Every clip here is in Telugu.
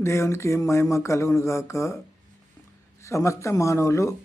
దేవునికి మహిమ కలుగును గాక. సమస్త మానవులు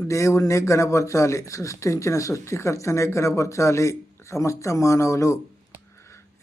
దేవుణ్ణి గణపరచాలి సృష్టించిన సృష్టికర్తనే గణపరచాలి సమస్త మానవులు.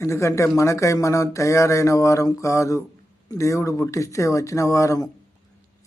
ఎందుకంటే మనకై మనం తయారైన వారం కాదు. దేవుడు పుట్టిస్తే వచ్చిన వారము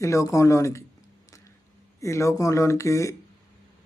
ఈ లోకంలోనికి. ఈ లోకంలోనికి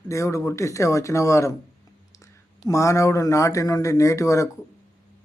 దేవుడు పుట్టిస్తే వచ్చిన వారం. మానవుడు నాటి నుండి నేటి వరకు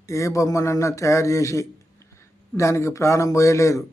ఏ బొమ్మనన్నా తయారు చేసి దానికి ప్రాణం పోయలేదు.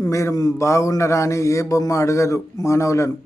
మీరు బాగున్నారా అని ఏ బొమ్మ అడగదు మానవులను.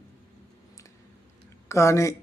కానీ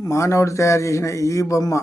మానవుడు తయారు చేసిన ఈ బొమ్మ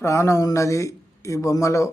ప్రాణం ఉన్నది ఈ బొమ్మలో.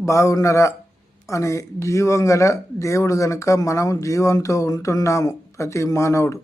బాగున్నారా అని జీవం గల దేవుడు గనుక మనం జీవంతో ఉంటున్నాము ప్రతి మానవుడు.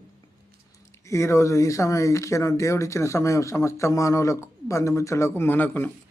ఈరోజు ఈ సమయం ఇచ్చిన దేవుడిచ్చిన సమయం సమస్త మానవులకు బంధుమిత్రులకు మనకును.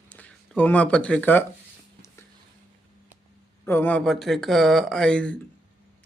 రోమాపత్రిక రోమాపత్రిక ఐదు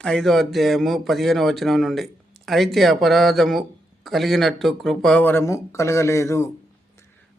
ఐదో అధ్యాయము పదిహేను వచనం నుండి. అయితే అపరాధము కలిగినట్టు కృపావరము కలగలేదు.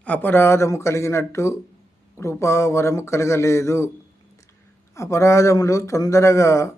అపరాధము కలిగినట్టు కృపావరము కలగలేదు. అపరాధములు తొందరగా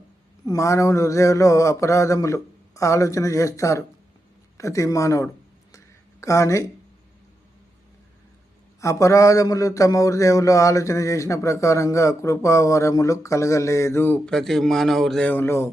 మానవుని హృదయంలో అపరాధములు ఆలోచన చేస్తారు ప్రతి మానవుడు. కానీ అపరాధములు తమ హృదయంలో ఆలోచన చేసిన ప్రకారంగా కృపావరములు కలగలేదు ప్రతి మానవ హృదయంలో.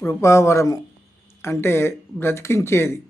కృపావరము అంటే బ్రతికించేది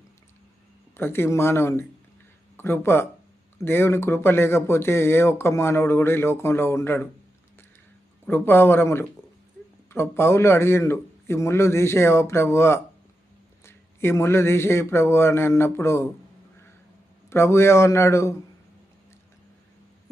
ప్రతి మానవుని. కృప దేవుని కృప లేకపోతే ఏ ఒక్క మానవుడు కూడా ఈ లోకంలో ఉండడు. కృపావరములు పౌలు అడిగిండు ఈ ముళ్ళు తీసేయవా ప్రభువా? ఈ ముళ్ళు తీసేయి ప్రభు అని అన్నప్పుడు ప్రభు ఏమన్నాడు?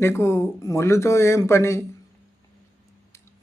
నీకు ముళ్ళుతో ఏం పని?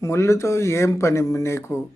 ముళ్ళుతో ఏం పని నీకు?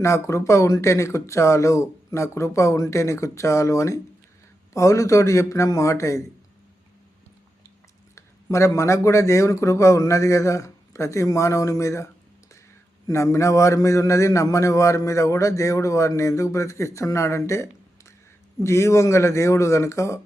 నా కృప ఉంటే నీకు చాలు నా కృప ఉంటే నీకు చాలు అని పౌలుతోటి చెప్పిన మాట ఇది. మరి మనకు కూడా దేవుని కృప ఉన్నది కదా ప్రతి మానవుని మీద. నమ్మిన వారి మీద ఉన్నది నమ్మని వారి మీద కూడా దేవుడు వారిని ఎందుకు బ్రతికిస్తున్నాడంటే జీవం గల దేవుడు కనుక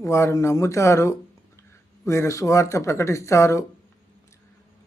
వారు నమ్ముతారు వీరు సువార్త ప్రకటిస్తారు.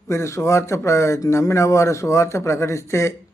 వీరు సువార్త ప్ర నమ్మిన వారు సువార్త ప్రకటిస్తే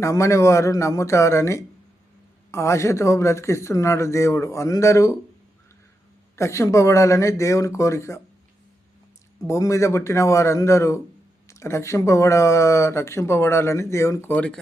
నమ్మని వారు నమ్ముతారని ఆశతో బ్రతికిస్తున్నాడు దేవుడు. అందరూ రక్షింపబడాలని దేవుని కోరిక. భూమి మీద పుట్టిన వారందరూ రక్షింపబడ రక్షింపబడాలని దేవుని కోరిక.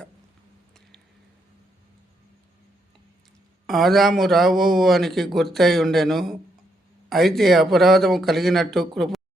ఆదాము రాబోవానికి గుర్తై ఉండెను. అయితే అపరాధము కలిగినట్టు కృప